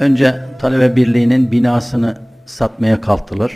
Önce Talebe Birliği'nin binasını satmaya kalktılar.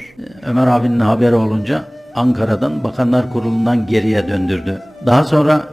Ömer abinin haberi olunca Ankara'dan Bakanlar Kurulu'ndan geriye döndürdü. Daha sonra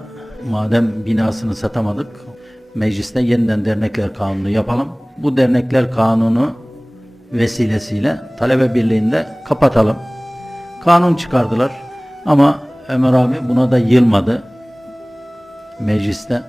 madem binasını satamadık mecliste yeniden dernekler kanunu yapalım. Bu dernekler kanunu vesilesiyle Talebe Birliği'nde kapatalım. Kanun çıkardılar ama Ömer abi buna da yılmadı mecliste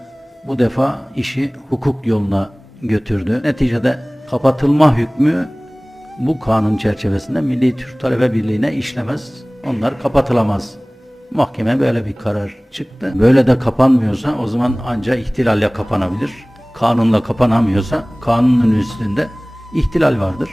bu defa işi hukuk yoluna götürdü. Neticede kapatılma hükmü bu kanun çerçevesinde Milli Türk Talebe Birliği'ne işlemez. Onlar kapatılamaz. Mahkeme böyle bir karar çıktı. Böyle de kapanmıyorsa o zaman ancak ihtilalle kapanabilir. Kanunla kapanamıyorsa kanunun üstünde ihtilal vardır.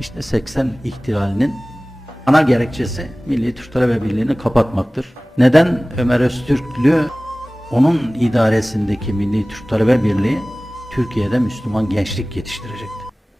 İşte 80 ihtilalinin ana gerekçesi Milli Türk Talebe Birliği'ni kapatmaktır. Neden Ömer Öztürklü onun idaresindeki Milli Türk Talebe Birliği Türkiye'de Müslüman gençlik yetiştirecekti.